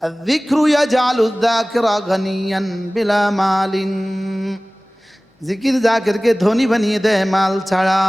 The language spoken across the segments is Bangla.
الذكر يجعل الذاكر غنيا بلا مال জিকির জাকিরকে ধনী বানিয়ে দেয় মাল ছাড়া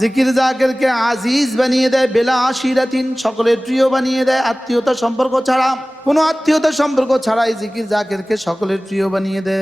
জিকির জাকিরকে আজিজ বানিয়ে দেয় বেলা আশিরাতিন সকলের প্রিয় বানিয়ে দেয় আত্মীয়তা সম্পর্ক ছাড়া কোনো আত্মীয়তা সম্পর্ক ছাড়াই জিকির জাকিরকে সকলের প্রিয় বানিয়ে দে।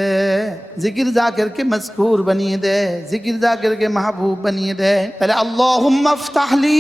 জিকির জাকিরকে মজকুর বানিয়ে দেয় জিকির জাকিরকে মাহবুব বানিয়ে দেয় তাহলে আল্লাহ তাহলি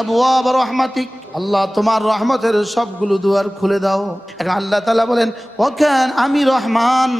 আবু আবার রহমাতিক। আল্লাহ তোমার রহমতের সবগুলো দুয়ার খুলে দাও। এখন আল্লাহ তালা বলেন ওখান আমি রহমান,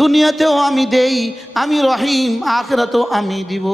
দুনিয়াতেও আমি দেই, আমি রহিম, আখরাতেও আমি দিব।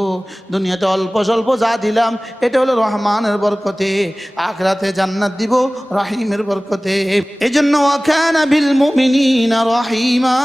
দুনিয়াতে অল্প স্বল্প যা দিলাম, এটা হলো রহমানের বরকতে। আখরাতে জান্নাত দিব, রহিমের বরকতে। এই জন্য ওখান বিল মুমিনিনা রহিমা।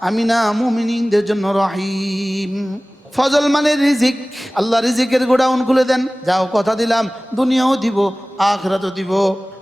আমি না মুমিনিনদের জন্য রহিম। ফজল মানে রিজিক। আল্লাহ রিজিকের গোডাউন খুলে দেন। যাও, কথা দিলাম। দুনিয়াও দিব, আখরাতও দিব।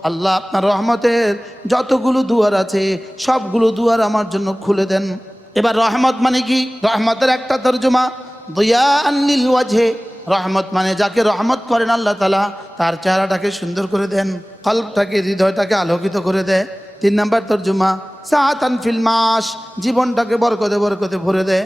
আল্লাহ আপনার রহমতের যতগুলো দুয়ার আছে, সবগুলো দুয়ার আমার জন্য খুলে দেন। এবার রহমত মানে কি? রহমতের একটা তর্জমা। দয়া আল্লিল ওয়াজে রহমত মানে যাকে রহমত করেন আল্লাহ তালা তার চেহারাটাকে সুন্দর করে দেন, কল্পটাকে, হৃদয়টাকে আলোকিত করে দেয়। তিন নাম্বার জুমা সাহাতান ফিল মাস জীবনটাকে বরকতে বরকতে ভরে দেয়।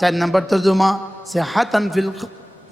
চার নাম্বার জুমা সে হাতান ফিল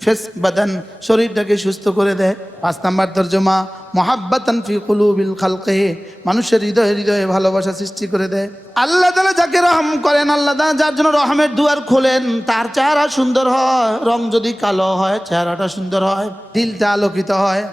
ফেস বাদান, শরীরটাকে সুস্থ করে দেয়। পাঁচ নাম্বার তর্জমা মহাব্বাতান ফি কুলুবিল খালকে, মানুষের হৃদয়ে হৃদয়ে ভালোবাসা সৃষ্টি করে দেয়। আল্লাহ তালা যাকে রহম করেন, আল্লাহ যার জন্য রহমের দুয়ার খোলেন, তার চেহারা সুন্দর হয়। রং যদি কালো হয়, চেহারাটা সুন্দর হয়। দিলটা আলোকিত হয়।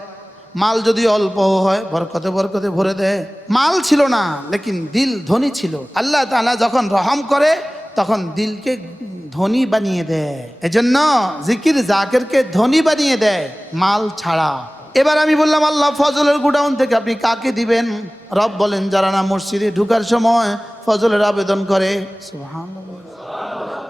মাল যদি অল্প হয়, বরকতে বরকতে ভরে দেয়। মাল ছিল না, লেকিন দিল ধনী ছিল। আল্লাহ তালা যখন রহম করে, তখন দিলকে ধনী বানিয়ে দেয়। এজন্য জিকির জাকেরকে ধনী বানিয়ে দেয়, মাল ছাড়া। এবার আমি বললাম, আল্লাহ, ফজলের গুডাউন থেকে আপনি কাকে দিবেন? রব বলেন, যারা না মসজিদে ঢুকার সময় ফজলের আবেদন করে।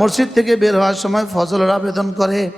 মসজিদ থেকে বের হওয়ার সময় ফজলের আবেদন করে।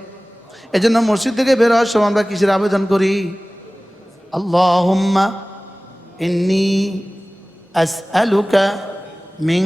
এজন্য মসজিদ থেকে বের হওয়ার সময় আমরা কিসের আবেদন করি? আল্লাহুম্মা ইন্নি আসআলুকা মিন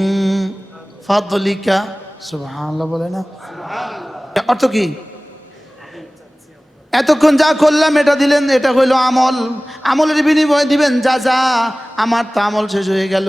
ফাদলিকা। সুবহানাল্লাহ বলে না? অর্থ কি? এতক্ষণ যা করলাম, এটা দিলেন, এটা হইল আমল। আমলের বিনিময়ে দিবেন, যা যা, আমার তো আমল শেষ হয়ে গেল।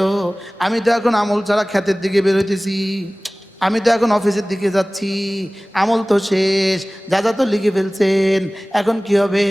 আমি তো এখন আমল ছাড়া খ্যাতের দিকে বেরোইতেছি আমি তো এখন অফিসের দিকে যাচ্ছি, আমল তো শেষ, যা যা তো লিখে ফেলছেন, এখন কি হবে?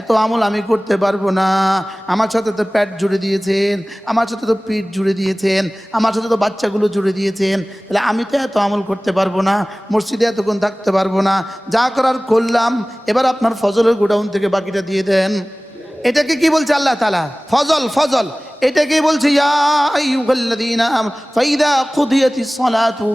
এত আমল আমি করতে পারব না। আমার সাথে তো প্যাট জুড়ে দিয়েছেন, আমার সাথে তো পিঠ জুড়ে দিয়েছেন, আমার সাথে তো বাচ্চাগুলো জুড়ে দিয়েছেন। তাহলে আমি তো এত আমল করতে পারব না, মসজিদে এতক্ষণ থাকতে পারব না। যা করার করলাম, এবার আপনার ফজলের গোডাউন থেকে বাকিটা দিয়ে দেন। এটাকে কি বলছে আল্লাহ তালা ফজল ফজল। এটাকে বলছে সালাতু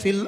ফিল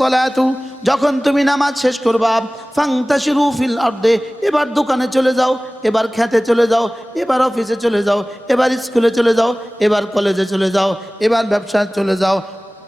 সালাতু, যখন তুমি নামাজ শেষ করবা, ফান্তাশিরু ফিল আরদে, এবার দোকানে চলে যাও, এবার খেতে চলে যাও, এবার অফিসে চলে যাও, এবার স্কুলে চলে যাও, এবার কলেজে চলে যাও, এবার ব্যবসায় চলে যাও,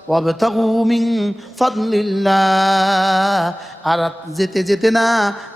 ওয়াবতাগু মিন ফাদলিল্লাহ। আর যেতে যেতে না,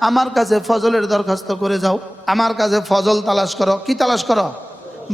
আমার কাছে ফজলের দরখাস্ত করে যাও। আমার কাছে ফজল তালাশ করো। কি তালাশ করো?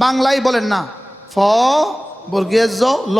বাংলায় বলেন না, ফ বর্গীয় ল।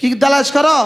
কি তালাশ করো?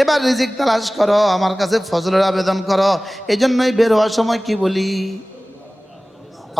এবার রিজিক তালাশ করো, আমার কাছে ফজলের আবেদন করো। এই জন্যই বের হওয়ার সময় কি বলি?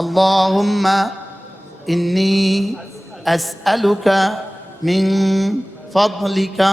আল্লাহুম্মা ইন্নি আসআলুকা মিন ফদলিকা,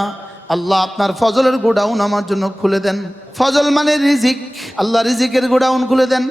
আল্লাহ আপনার ফজলের গোডাউন আমার জন্য খুলে দেন। ফজল মানে রিজিক, আল্লাহ রিজিকের গোডাউন খুলে দেন।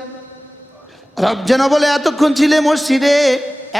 রব যেন বলে, এতক্ষণ ছিলে মসজিদে,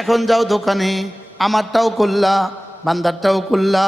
এখন যাও দোকানে। আমারটাও করলা বান্দারটাও করলা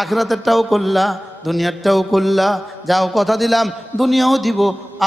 আখরাতেরটাও করলা দুনিয়ারটাও করলা যাও, কথা দিলাম, দুনিয়াও দিব,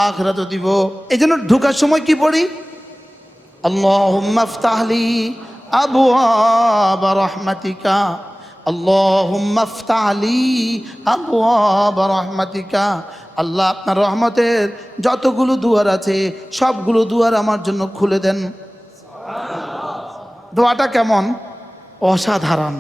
আখরাতও দিব। এই জন্য ঢুকার সময় কি পড়ি? আল্লাহ মাফতাহলি আবু রহমাতিকা আল্লাহুম্মা আফতাহ আলী আবওয়াব রাহমাতিকা। আল্লাহ আপনার রহমতের যতগুলো দুয়ার আছে সবগুলো দুয়ার আমার জন্য খুলে দেন। দোয়াটা কেমন? অসাধারণ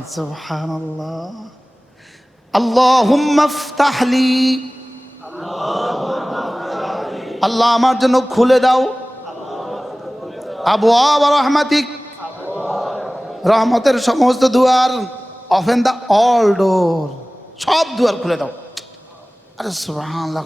আল্লাহ আল্লাহ আমার জন্য খুলে দাও। আবু আবার রহমাতিক। রহমতের সমস্ত দুয়ার। অফেন দ্য অল ডোর সব দুয়ার খুলে দাও। আরে সুবহানাল্লাহ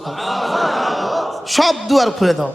সব দুয়ার খুলে দাও।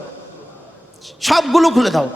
সবগুলো খুলে দাও।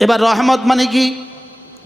এবার রহমত মানে কি?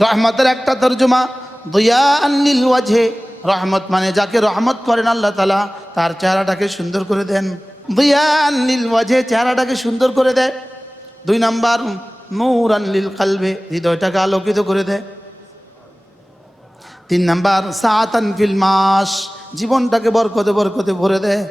রহমতের একটা তর্জমা দয়া আল্লিল ওয়াজে রহমত মানে যাকে রহমত করেন আল্লাহ তালা তার চেহারাটাকে সুন্দর করে দেন। দয়া আল্লিল ওয়াজে চেহারাটাকে সুন্দর করে দেয়। দুই নাম্বার নূর আল্লিল কালবে, হৃদয়টাকে আলোকিত করে দেয়। তিন নাম্বার সাতান ফিল মাস জীবনটাকে বরকতে বরকতে ভরে দেয়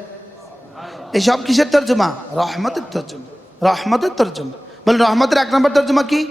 এইসব কিসের তর্জমা? রহমতের তর্জমা। রহমতের তর্জমা। বলে রহমতের এক নম্বর তর্জমা কি?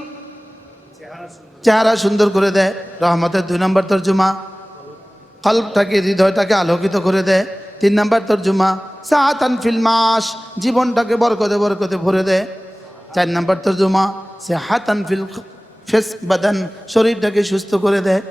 চেহারা সুন্দর করে দেয় রহমতের দুই নম্বর তর্জমা। কল্পটাকে হৃদয়টাকে আলোকিত করে দেয় তিন নম্বর তর্জমা সাহাতান ফিল মাস জীবনটাকে বরকতে বরকতে ভরে দেয় চার নম্বর তর্জমা সে হাতান ফিল ফেস বাদান। শরীরটাকে সুস্থ করে দেয়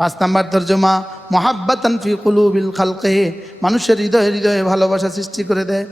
পাঁচ নাম্বার তর্জমা, মহাব্বাতান ফি কুলুবিল খালকে মানুষের হৃদয়ে হৃদয়ে ভালোবাসা সৃষ্টি করে দেয়।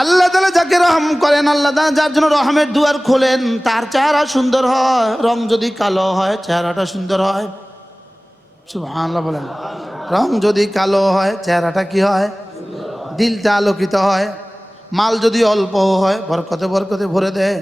আল্লাহ তালা যাকে রহম করেন, আল্লাহ যার জন্য রহমের দুয়ার খোলেন, তার চেহারা সুন্দর হয়, রং যদি কালো হয়, চেহারাটা সুন্দর হয়। সুবহানাল্লাহ বলেন। রং যদি কালো হয়, চেহারাটা কি হয়? দিলটা আলোকিত হয়। মাল যদি অল্প হয়, বরকতে বরকতে ভরে দেয়।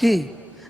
কি?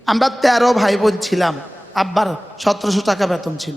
আমরা তেরো ভাই বোন ছিলাম। আব্বার সতেরোশো টাকা বেতন ছিল।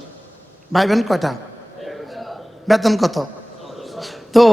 ভাই বোন কয়টা? বেতন কত? তো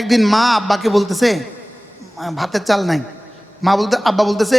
একদিন মা আব্বাকে বলতেছে, ভাতের চাল নাই। মা বলতে, আব্বা বলতেছে,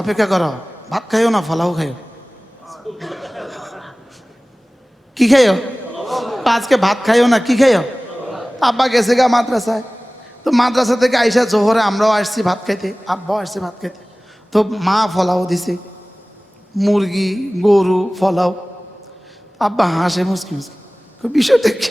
অপেক্ষা করো, ভাত খাইও না, ফলাও খাইও। কি খাইও? আজকে ভাত খাইও না, কি খাইও? আব্বা গেছে গা মাদ্রাসায়। তো মাদ্রাসা থেকে আইসা জোহরে আমরাও আসছি ভাত খাইতে, আব্বাও আসছে ভাত খাইতে। তো মা ফলাও দিছে। মুরগি, গরু, ফলাও। আব্বা হাসে, মুসকি মুসকি। বিষয়টা কি?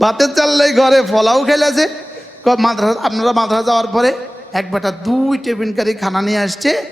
ভাতের চাললেই ঘরে ফলাও খেলেছে। মাদ্রাসা আপনারা মাদ্রাসা যাওয়ার পরে এক বেটা দুই টেবিল কারি খানা নিয়ে আসছে।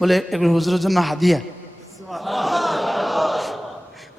বলে, এগুলো হুজুরের জন্য হাদিয়া।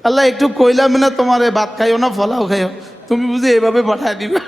আল্লাহ, একটু কইলাম না তোমার, ভাত খাইও না, ফলাও খাইও। তুমি বুঝি এভাবে পাঠায় দিবে।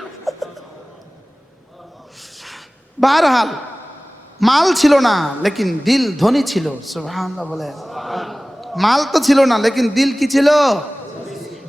বারহাল মাল ছিল না, লেকিন দিল ধনী ছিল বলে। মাল তো ছিল না, লেকিন দিল কি ছিল?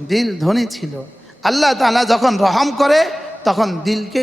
দিল ধনী ছিল। আল্লাহ তাআলা যখন রহম করে, তখন দিলকে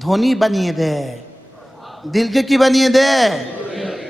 ধনী বানিয়ে দেয়। দিলকে কি বানিয়ে দেয়?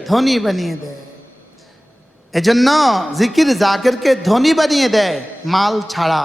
ধনী বানিয়ে দেয়। এজন্য জিকির জাকিরকে ধনী বানিয়ে দেয়, মাল ছাড়া।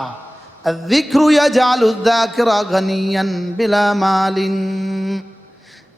যিকরু ইয়াজালু যাকিরা গানিয়ান বিলা মালিন।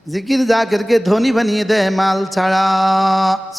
জিকির জাকিরকে ধনী বানিয়ে দেয় মাল ছাড়া।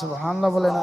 সুবহানাল্লাহ বলে না।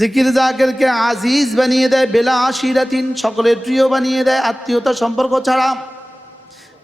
জিকির জাকিরকে আজিজ বানিয়ে দেয় বেলা আশিরাতিন সকলের প্রিয় বানিয়ে দেয় আত্মীয়তা সম্পর্ক ছাড়া।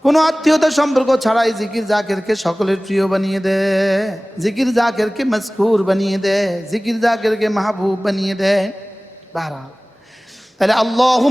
কোনো আত্মীয়তা সম্পর্ক ছাড়াই জিকির জাকেরকে সকলের প্রিয় বানিয়ে দেয়। জিকির জাকেরকে মজকুর বানিয়ে দেয় জিকির জাকেরকে মাহবুব বানিয়ে দেয়। বারা তাহলে আল্লাহ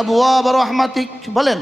আবু রহমাতিক বলেন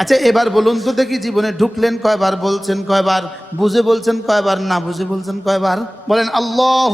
আচ্ছা এবার বলুন তো দেখি জীবনে ঢুকলেন কয়বার, বলছেন কয়বার, বুঝে বলছেন কয়বার, না বুঝে বলছেন কয়বার? বলেন আল্লাহ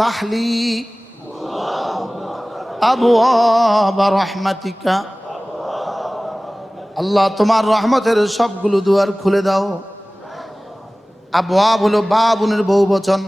তাহলি আবু রহমাতিকা। আল্লাহ, তোমার রহমতের সবগুলো দুয়ার খুলে দাও। আবু আব হলো বাবুনের বহু বচন।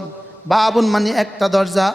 বাবুন মানে একটা দরজা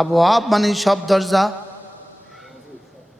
আবু আব মানে সব দরজা।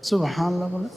সুবহানাল্লাহ বলে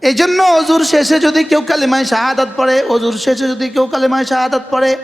এই জন্য অজুর শেষে যদি কেউ কালেমায় শাহাদাত পড়ে, অজুর শেষে যদি কেউ কালেমায় শাহাদাত পড়ে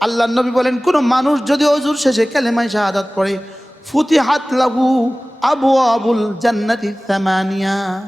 আল্লাহ নবী বলেন, কোনো মানুষ যদি অজুর শেষে কালেমায় শাহাদাত পড়ে ফুতি হাত লাগু আবু আবুল জান্নাতি সামানিয়া।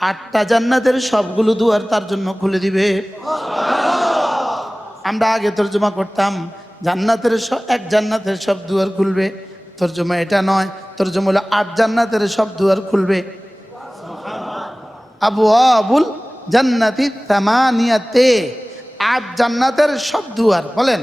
আটটা জান্নাতের সবগুলো দুয়ার তার জন্য খুলে দিবে। আমরা আগে তর্জমা করতাম, জান্নাতের স- এক জান্নাতের সব দুয়ার খুলবে। তর্জমা এটা নয়, তর্জমা হলো আট জান্নাতের সব দুয়ার খুলবে। আবু আবুল জান্নাতি তামানিয়াতে। আট জান্নাতের সব দুয়ার, বলেন।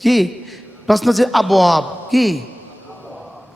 কি? প্রশ্ন হচ্ছে আবু আব কি?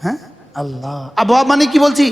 হ্যাঁ? আল্লাহ। আবু আব মানে কি বলছি?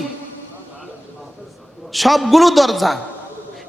সবগুলো দরজা।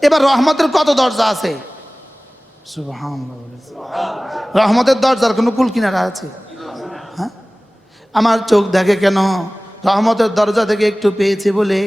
এবার রহমতের কত দরজা আছে? রহমতের দরজার কোনো কুল কিনারা আছে? হ্যাঁ? আমার চোখ দেখে কেন? রহমতের দরজা থেকে একটু পেয়েছে বলে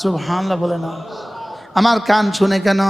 সুবহানাল্লাহ বলে না। আমার কান শুনে কেন?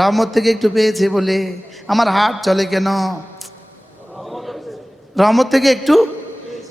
রহমত থেকে একটু পেয়েছে বলে। আমার হাট চলে কেন? রহমত থেকে একটু?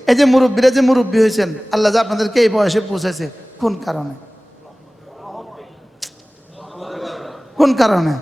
এই যে মুরব্বীরা যে মুরব্বী হয়েছেন, আল্লাহ যা আপনাদেরকে এই বয়সে পৌঁছেছে, কোন কারণে? কোন কারণে?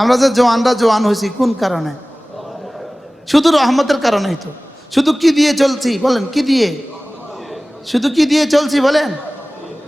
আমরা যে জওয়ানরা জওয়ান হয়েছি, কোন কারণে? শুধু রহমতের কারণেই তো। শুধু কি দিয়ে চলছি, বলেন, কি দিয়ে? শুধু কি দিয়ে চলছি বলেন?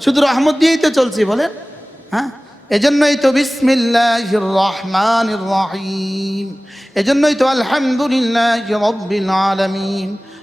শুধু রহমত দিয়েই তো চলছি বলেন? হ্যাঁ? এজন্যই তো বিসমিল্লাহ রহমান রহিম। এজন্যই তো আলহামদুলিল্লাহ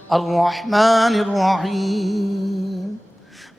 আর রহমান রহিম।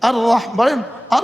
আর রহ আর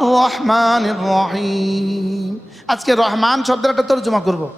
আজকে রহমান শব্দটা তর্জমা করব।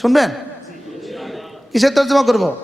শুনবেন? কিসের তর্জমা করব?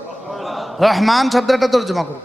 রহমান শব্দটা তর্জমা করব।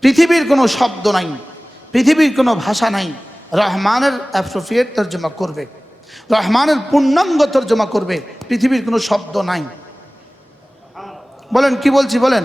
পৃথিবীর কোনো শব্দ নাই। পৃথিবীর কোনো ভাষা নাই। রহমানের অ্যাপ্রোপ্রিয়েট তর্জমা করবে। রহমানের পূর্ণাঙ্গ তর্জমা করবে। পৃথিবীর কোনো শব্দ নাই। বলেন, কি বলছি বলেন?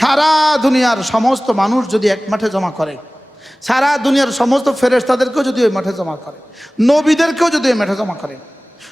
সারা দুনিয়ার সমস্ত মানুষ যদি এক মাঠে জমা করে, সারা দুনিয়ার সমস্ত ফেরেশতাদেরকেও যদি ওই মাঠে জমা করে, নবীদেরকেও যদি ওই মাঠে জমা করে,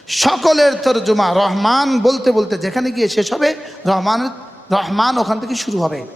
সকলের তর্জমা রহমান বলতে বলতে যেখানে গিয়ে শেষ হবে, রহমানের, রহমান ওখান থেকে শুরু হবে।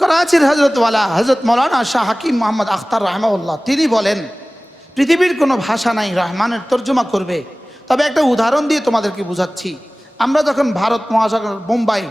করাচির হজরতওয়ালা হজরত মৌলানা শাহ হাকিম মোহাম্মদ আখতার রহমাউল্লাহ তিনি বলেন, পৃথিবীর কোনো ভাষা নাই, রহমানের তর্জমা করবে। তবে একটা উদাহরণ দিয়ে তোমাদেরকে বুঝাচ্ছি। আমরা যখন ভারত মহাসাগর বোম্বাই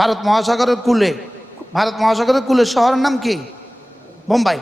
ভারত মহাসাগরের কুলে, ভারত মহাসাগরের কুলে শহরের নাম কি? বোম্বাই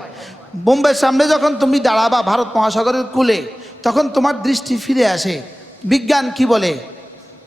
বোম্বাইয়ের সামনে যখন তুমি দাঁড়াবা ভারত মহাসাগরের কুলে, তখন তোমার দৃষ্টি ফিরে আসে। বিজ্ঞান কি বলে?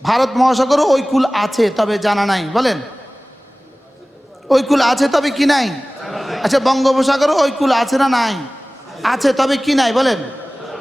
ভারত মহাসাগরও ওই কুল আছে, তবে জানা নাই, বলেন। ওই কুল আছে তবে কি নাই? আচ্ছা বঙ্গোপসাগরও ওই কুল আছে না নাই? আছে তবে কি নাই বলেন?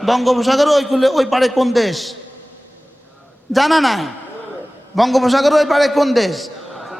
বঙ্গোপসাগরও ওই কুলে, ওই পারে কোন দেশ? জানা নাই। বঙ্গোপসাগর ওই পারে কোন দেশ?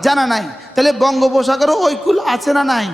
জানা নাই। তাহলে বঙ্গোপসাগরও ঐকুল আছে না নাই?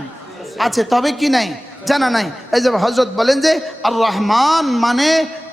আছে তবে কি নাই? জানা নাই। এই যে হজরত বলেন যে আর রহমান মানে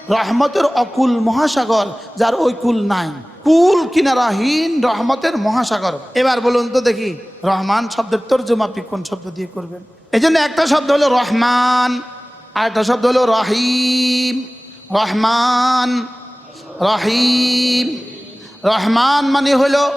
রহমতের অকুল মহাসাগর যার ওই কুল নাই। কুল কিনারাহীন রহমতের মহাসাগর। এবার বলুন তো দেখি, রহমান শব্দের তর্জমা আপনি কোন শব্দ দিয়ে করবেন? এই জন্য একটা শব্দ হলো রহমান, আর একটা শব্দ হলো রহিম। রহমান রহিম। রহমান মানে হলো,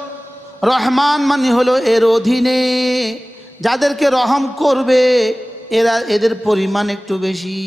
রহমান মানে হলো এর অধীনে। যাদেরকে রহম করবে, এরা এদের পরিমাণ একটু বেশি,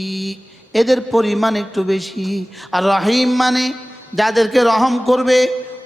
এদের পরিমাণ একটু বেশি। আর রহিম মানে যাদেরকে রহম করবে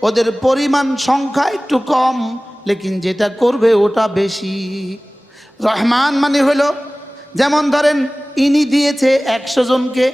ওদের পরিমাণ সংখ্যা একটু কম, লেকিন যেটা করবে ওটা বেশি। রহমান মানে হলো, যেমন ধরেন, ইনি দিয়েছে একশো জনকে,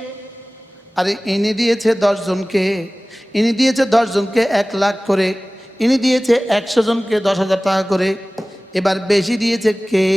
আরে ইনি দিয়েছে দশজনকে ইনি দিয়েছে দশজনকে এক লাখ করে, ইনি দিয়েছে একশো জনকে দশ হাজার টাকা করে, এবার বেশি দিয়েছে কে?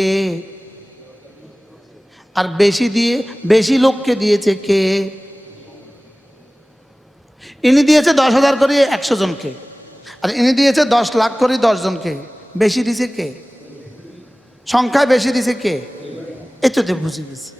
আর বেশি দিয়ে, বেশি লোককে দিয়েছে কে? ইনি দিয়েছে দশ হাজার করে একশো জনকে। আর ইনি দিয়েছে দশ লাখ করে দশজনকে বেশি দিছে কে? সংখ্যায় বেশি দিছে কে? এতো বুঝে গেছে।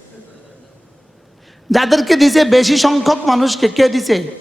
যাদেরকে দিছে বেশি সংখ্যক মানুষকে কে দিছে?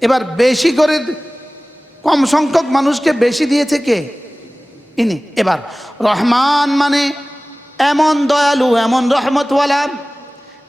এবার বেশি করে কম সংখ্যক মানুষকে বেশি দিয়েছে কে? ইনি। এবার রহমান মানে এমন দয়ালু, এমন রহমতওয়ালা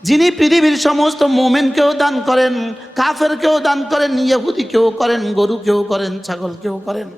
যিনি পৃথিবীর সমস্ত মোমেনকেও দান করেন, কাফেরকেও দান করেন, ইহুদিকেও করেন, গরুকেও করেন, ছাগলকেও করেন।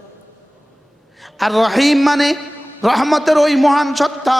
আর রহিম মানে রহমতের ওই মহান সত্তা,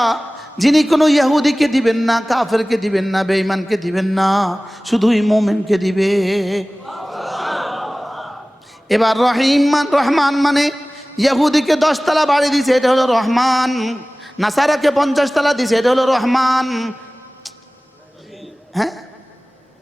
যিনি কোনো ইহুদিকে দিবেন না, কাফেরকে দিবেন না, বেঈমানকে দিবেন না, শুধুই মোমেনকে দিবে। এবার রহিম রহমান মানে ইহুদিকে দশতলা বাড়ি দিছে, এটা হলো রহমান। নাসারাকে পঞ্চাশ তলা দিছে, এটা হলো রহমান। হ্যাঁ?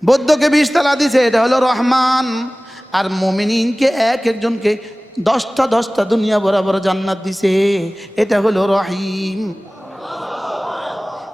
বৌদ্ধকে বিশ তলা দিছে, এটা হলো রহমান। আর মোমিনিনকে এক একজনকে দশটা দশটা দুনিয়া বরাবর জান্নাত দিছে, এটা হলো রহিম।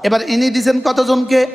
এবার ইনি দিছেন কতজনকে?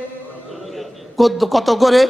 কত- কত করে?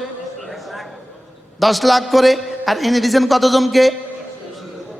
দশ লাখ করে। আর ইনি দিছেন কতজনকে?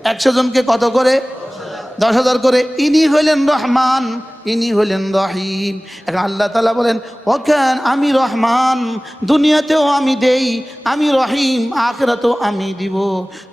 একশো জনকে কত করে? দশ হাজার করে, ইনি হইলেন রহমান, ইনি হইলেন রহিম। এখন আল্লাহ তালা বলেন, ওখান আমি রহমান, দুনিয়াতেও আমি দেই, আমি রহিম, আখরাতেও আমি দিব।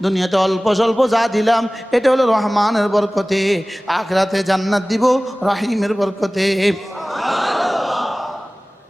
দুনিয়াতে অল্প স্বল্প যা দিলাম, এটা হলো রহমানের বরকতে। আখরাতে জান্নাত দিব, রহিমের বরকতে।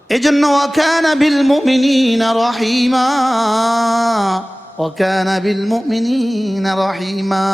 এই জন্য ওখান বিল মুমিনিনা রহিমা। রহিমা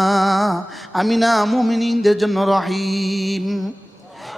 আমি না মুমিনিনদের জন্য রহিম।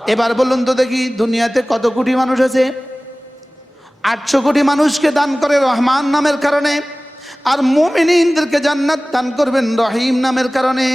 এবার বলুন তো দেখি, দুনিয়াতে কত কোটি মানুষ আছে? আটশো কোটি মানুষকে দান করে রহমান নামের কারণে, আর মুমিনিনদেরকে জান্নাত দান করবেন রহিম নামের কারণে।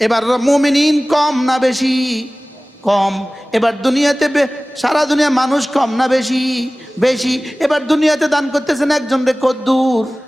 এবার মুমিনিন কম না বেশি? কম। এবার দুনিয়াতে সারা দুনিয়া মানুষ কম না বেশি? বেশি। এবার দুনিয়াতে দান করতেছেন একজন রে কদ্দুর।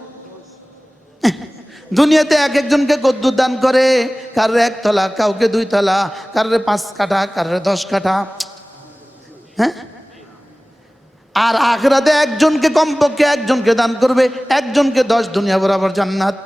দুনিয়াতে এক একজনকে কদ্দুর দান করে, কারোর এক তলা, কাউকে দুই তলা, কারোর পাঁচ কাঠা, কারোর দশ কাঠা। হ্যাঁ? আর আখরাতে একজনকে কমপক্ষে একজনকে দান করবে, একজনকে দশ দুনিয়া বরাবর জান্নাত।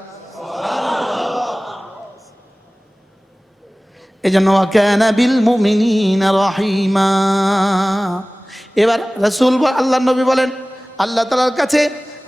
এই জন্য ওয়াকানা বিল রহিমা। এবার রসুল আল্লাহ নবী বলেন, আল্লাহ তালার কাছে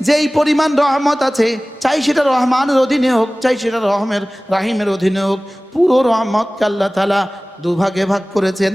যেই পরিমাণ রহমত আছে, চাই সেটা রহমানের অধীনে হোক, চাই সেটা রহমের রাহিমের অধীনে হোক। পুরো রহমতকে আল্লাহ তালা দুভাগে ভাগ করেছেন।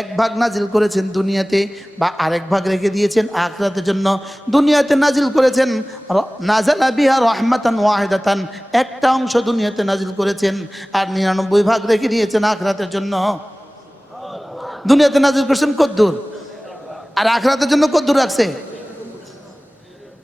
এক ভাগ নাজিল করেছেন দুনিয়াতে বা আরেক ভাগ রেখে দিয়েছেন আখরাতের জন্য। দুনিয়াতে নাজিল করেছেন নাজালা বিহা রহমাতান ওয়াহেদাতান। একটা অংশ দুনিয়াতে নাজিল করেছেন আর নিরানব্বই ভাগ রেখে দিয়েছেন আখরাতের জন্য। দুনিয়াতে নাজিল করেছেন কদ্দুর। আর আখরাতের জন্য কদ্দুর রাখছে।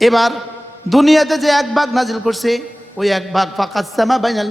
এবার দুনিয়াতে যে এক ভাগ নাজিল করছে, ওই এক ভাগ ফাকাসামা বাইনাল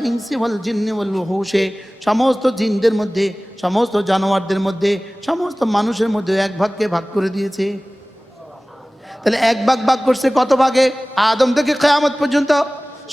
সমস্ত জিনদের মধ্যে, সমস্ত জানোয়ারদের মধ্যে, সমস্ত মানুষের মধ্যে এক ভাগকে ভাগ করে দিয়েছে। তাহলে এক ভাগ ভাগ করছে কত ভাগে? আদম থেকে কেয়ামত পর্যন্ত।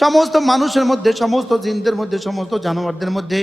সমস্ত মানুষের মধ্যে, সমস্ত জিনদের মধ্যে, সমস্ত জানোয়ারদের মধ্যে।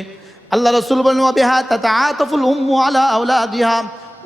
আল্লাহ রসুল বলেন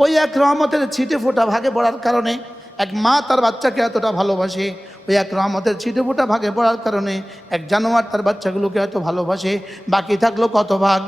ওই এক রহমতের ছিটে ফোটা ভাগে পড়ার কারণে এক মা তার বাচ্চাকে এতটা ভালোবাসে, ওই এক রহমতের ছিটে ফোটা ভাগে পড়ার কারণে এক জানোয়ার তার বাচ্চাগুলোকে এত ভালোবাসে। বাকি থাকল কত ভাগ?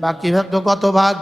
বাকি থাকল কত ভাগ?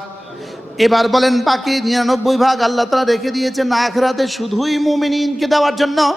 এবার বলেন বাকি নিরানব্বই ভাগ আল্লাহ তারা রেখে দিয়েছে দিয়েছেন আখরাতে শুধুই মুমিনিনকে দেওয়ার জন্য?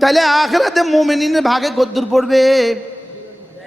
তাহলে আখরাতে মুমিনিনের ভাগে কদ্দুর পড়বে।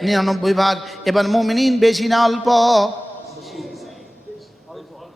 নিরানব্বই ভাগ। এবার মুমিনিন বেশি না, অল্প?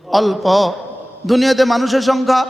অল্প। দুনিয়াতে মানুষের সংখ্যা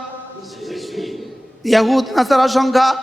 ইয়াহুদ, নাসারার সংখ্যা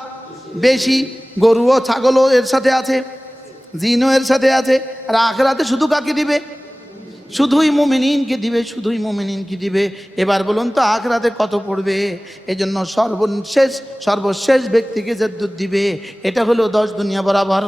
বেশি, গরু ও ছাগলও এর সাথে আছে, জিনও এর সাথে আছে, আর আখরাতে শুধু কাকে দিবে? শুধুই মুমিনিনকে দিবে, শুধুই মুমিনিনকে দিবে। এবার বলুন তো, আখরাতে কত পড়বে? এই জন্য সর্বশেষ সর্বশেষ ব্যক্তিকে যে দুধ দিবে। এটা হলো দশ দুনিয়া বরাবর।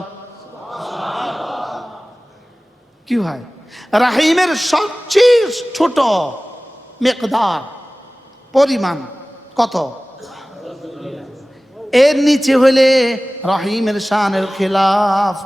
কি হয়? রাহিমের সবচেয়ে ছোট মেকদার। পরিমাণ কত? এর নিচে হইলে রহিমের শানের খেলাফ।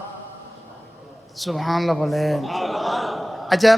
সুবহানাল্লাহ বলেন। আচ্ছা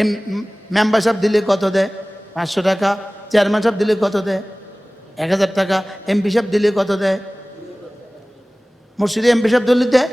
এম মেম্বার সাহেব দিলে কত দেয়? পাঁচশো টাকা। চেয়ারম্যান সাহেব দিলে কত দেয়? এক হাজার টাকা। এমপি সাহেব দিলে কত দেয়? মসজিদে এমপি সাহেব দিলে দেয়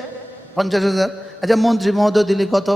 পঞ্চাশ হাজার। আচ্ছা মন্ত্রী মহোদয় দিলে কত?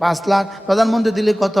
পাঁচ লাখ। প্রধানমন্ত্রী দিলে কত?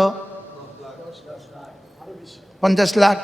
পঞ্চাশ লাখ।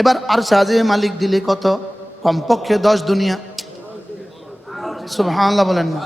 এবার আর সাজে মালিক দিলে কত? কমপক্ষে দশ দুনিয়া। সুবহানাল্লাহ বলেন না।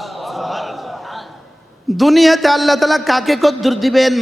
দুনিয়াতে আল্লাহ তালা কাকে কদ্দুর দিবেন?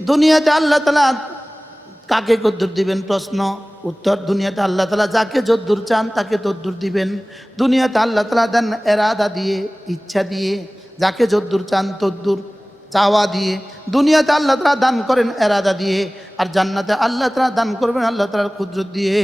দুনিয়াতে আল্লাহ তালা কাকে কদ্দুর দিবেন? প্রশ্ন, উত্তর। দুনিয়াতে আল্লাহ তালা যাকে যদ্দুর চান তাকে তদ্দুর দিবেন। দুনিয়াতে আল্লাহ তালা দেন এরাদা দিয়ে, ইচ্ছা দিয়ে। যাকে যদ্দুর চান তদ্দুর, চাওয়া দিয়ে। দুনিয়াতে আল্লাহ তালা দান করেন এরাদা দিয়ে। আর জান্নাতে আল্লাহ তালা দান করবেন, আল্লাহ তালার ক্ষুদ্র দিয়ে।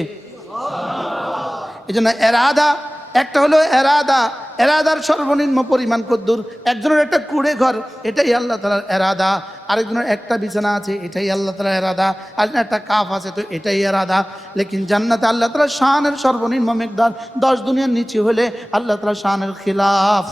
এই জন্য এরাদা, একটা হলো এরাদা। এরাদার সর্বনিম্ন পরিমাণ কদ্দুর। একজনের একটা কুড়ে ঘর, এটাই আল্লাহ তালার এরাদা। আরেকজনের একটা বিছানা আছে, এটাই আল্লাহ তালা এরাদা। আরেকজনের একটা কাফ আছে, তো এটাই এরাদা। লেকিন জান্নাতে আল্লাহ তালা শানের সর্বনিম্ন মেঘদার দশ দুনিয়ার নিচে হলে আল্লাহ তালা শানের খিলাফ।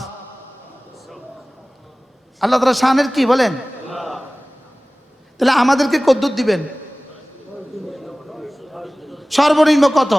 আল্লাহ তালা শানের কি বলেন? তাহলে আমাদেরকে কদ্দুর দিবেন? সর্বনিম্ন কত?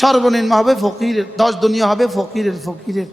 সর্বনিম্ন হবে ফকিরের, দশ দুনিয়া হবে ফকিরের ফকিরের।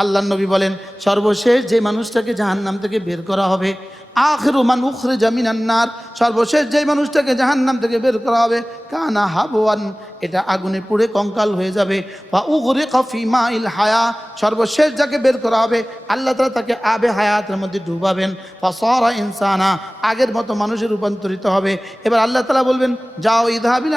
আল্লাহ নবী বলেন, সর্বশেষ যে মানুষটাকে জাহান্নাম থেকে বের করা হবে আখরু মান উখরে জামিনান্নার সর্বশেষ যেই মানুষটাকে জাহান্নাম থেকে বের করা হবে, কানা হাবওয়ান, এটা আগুনে পুড়ে কঙ্কাল হয়ে যাবে। বা উগরে কফি মা ইল হায়া, সর্বশেষ যাকে বের করা হবে, আল্লাহ তালা তাকে আবে হায়াতের মধ্যে ডুবাবেন। বা সরা ইনসানা, আগের মতো মানুষের রূপান্তরিত হবে। এবার আল্লাহ তালা বলবেন, যাও ইদহাবিন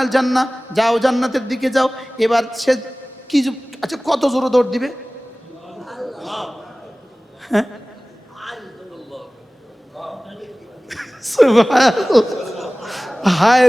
আল জান্না, যাও জান্নাতের দিকে যাও। এবার সে কি আচ্ছা কত জোরে দৌড় দিবে? হায়?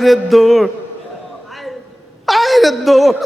রে দৌড় হায় রে দৌড়।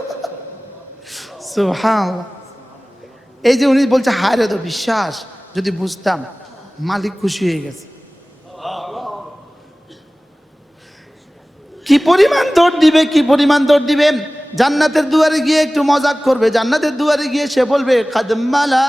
এই যে উনি বলছে, হায় রে তো বিশ্বাস, যদি বুঝতাম, মালিক খুশি হয়ে গেছে। কি পরিমাণ দৌড় দিবে, কি পরিমাণ দৌড় দিবে? জান্নাতের দুয়ারে গিয়ে একটু মজাক করবে। জান্নাতের দুয়ারে গিয়ে সে বলবে খাদমালা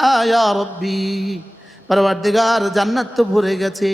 রব্বি। পরওয়ারদিগার জান্নাত তো ভরে গেছে।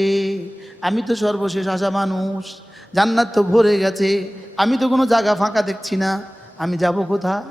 আমি তো সর্বশেষ আসা মানুষ। জান্নাত তো ভরে গেছে। আমি তো কোনো জায়গা ফাঁকা দেখছি না। আমি যাব কোথায়?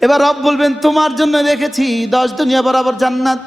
এবার রব বলবেন, তোমার জন্য রেখেছি দশ দুনিয়া বরাবর জান্নাত।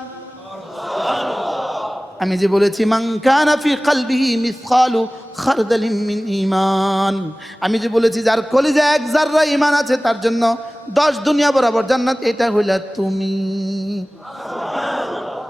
আমি যে বলেছি মাংকানা ফি কলবিহি মিসকালু খারদালিম মিন ঈমান। আমি যে বলেছি, যার কলিজা এক জাররা ইমান আছে, তার জন্য দশ দুনিয়া বরাবর জান্নাত। এটা হইলা তুমি।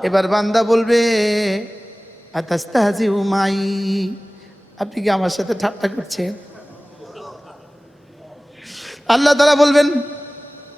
এবার বান্দা বলবে আতাস্তাহজিউ মাই। আপনি কি আমার সাথে ঠাট্টা করছেন? আল্লাহ তারা বলবেন,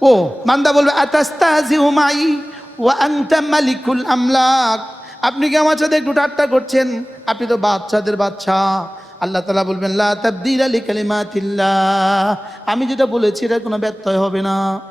ও বান্দা বলবে, আতাস্তাহজিউ মাই ওয়া আনতা মালিকুল আমলাক। আপনি কি আমার সাথে একটু ঠাট্টা করছেন? আপনি তো বাচ্চাদের বাচ্চা আল্লাহ তালা বলবেন আমি যেটা বলেছি এটা কোনো ব্যত্যয় হবে না।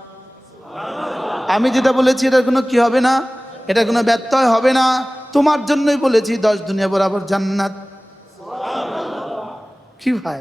আমি যেটা বলেছি এটা কোনো কি হবে না? এটা কোনো ব্যত্যয় হবে না। তোমার জন্যই বলেছি দশ দুনিয়া বরাবর জান্নাত। কি ভাই?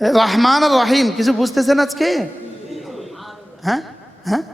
রহমান আর রহিম, কিছু বুঝতেছেন আজকে? হ্যাঁ? হ্যাঁ?